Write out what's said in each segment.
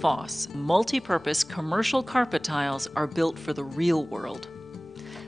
Foss multi-purpose commercial carpet tiles are built for the real world.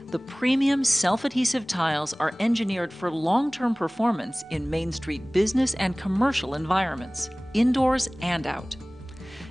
The premium self-adhesive tiles are engineered for long-term performance in Main Street business and commercial environments, indoors and out.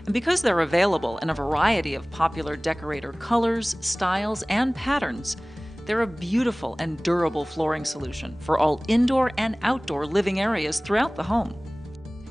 And because they're available in a variety of popular decorator colors, styles, and patterns, they're a beautiful and durable flooring solution for all indoor and outdoor living areas throughout the home.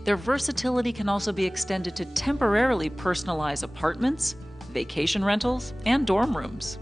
Their versatility can also be extended to temporarily personalize apartments, vacation rentals, and dorm rooms.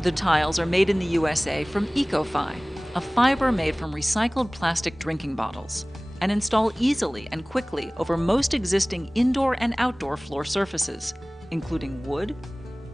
The tiles are made in the USA from EcoFi, a fiber made from recycled plastic drinking bottles, and install easily and quickly over most existing indoor and outdoor floor surfaces, including wood,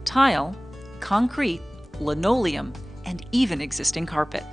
tile, concrete, linoleum, and even existing carpet.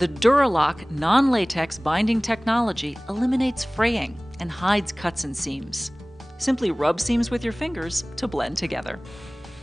The Duralock non latex binding technology eliminates fraying and hides cuts and seams. Simply rub seams with your fingers to blend together.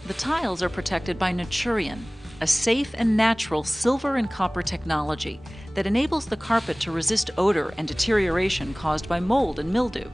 The tiles are protected by Naturion, a safe and natural silver and copper technology that enables the carpet to resist odor and deterioration caused by mold and mildew.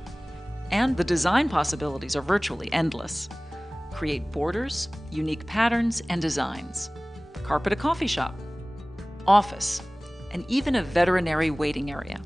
And the design possibilities are virtually endless. Create borders, unique patterns, and designs. Carpet a coffee shop, office, and even a veterinary waiting area.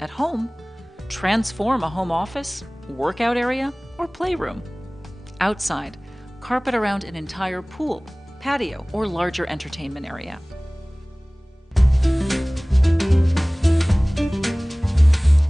At home, transform a home office, workout area, or playroom. Outside, carpet around an entire pool, patio, or larger entertainment area.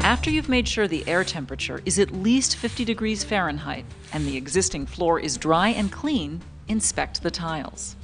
After you've made sure the air temperature is at least 50 degrees Fahrenheit and the existing floor is dry and clean, inspect the tiles.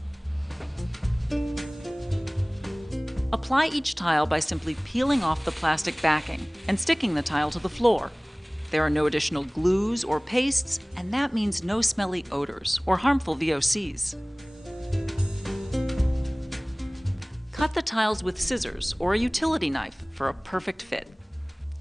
Apply each tile by simply peeling off the plastic backing and sticking the tile to the floor. There are no additional glues or pastes, and that means no smelly odors or harmful VOCs. Cut the tiles with scissors or a utility knife for a perfect fit.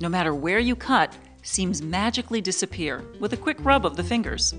No matter where you cut, seams magically disappear with a quick rub of the fingers,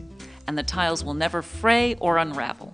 and the tiles will never fray or unravel.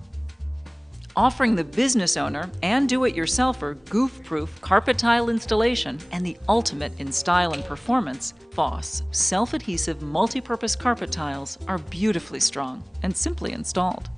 Offering the business owner and do-it-yourselfer goof-proof carpet tile installation and the ultimate in style and performance, Foss self-adhesive multi-purpose carpet tiles are beautifully strong and simply installed.